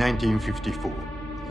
in 1954.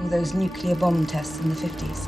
All those nuclear bomb tests in the 50s.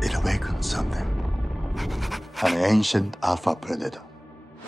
It awakens something. An ancient alpha predator.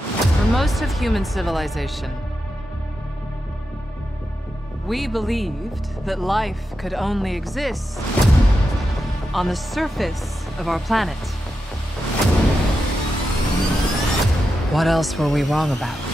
For most of human civilization, we believed that life could only exist on the surface of our planet. What else were we wrong about?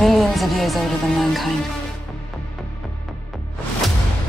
Millions of years older than mankind.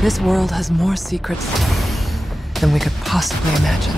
This world has more secrets than we could possibly imagine.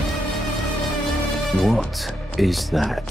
What is that?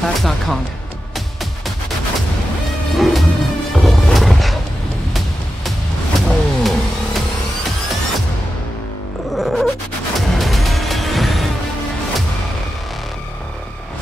That's not Kong.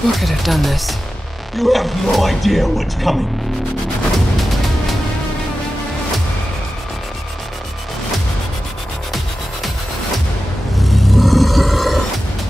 Who could have done this? You have no idea what's coming.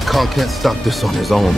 Kong can't stop this on his own.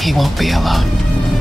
He won't be alone.